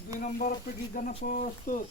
দুই নম্বর পিটির জন্য প্রস্তুত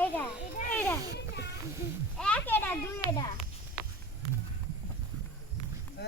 এটা এটা এক এটা দুই এটা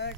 এক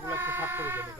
কতগুলো একটু সাফ করে দেবে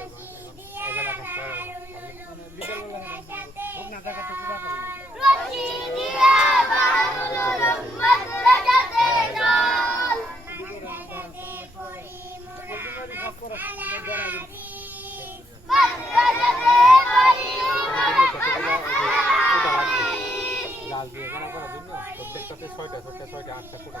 বাচ্চা ফুটে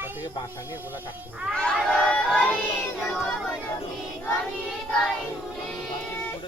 তা থেকে বাসা নিয়ে ওগুলা কাটতে হবে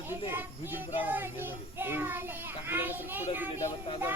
দিলে দুই দিন পর আবার ভেঙে যাবে এই কাঁকুলা গাছের খোঁড়া দিলে এটা আবার তাজা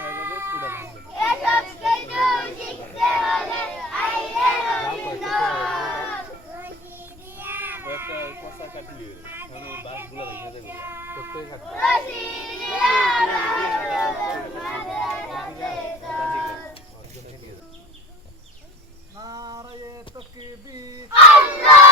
নারায়ে তকবীর। আল্লাহ!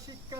Clásica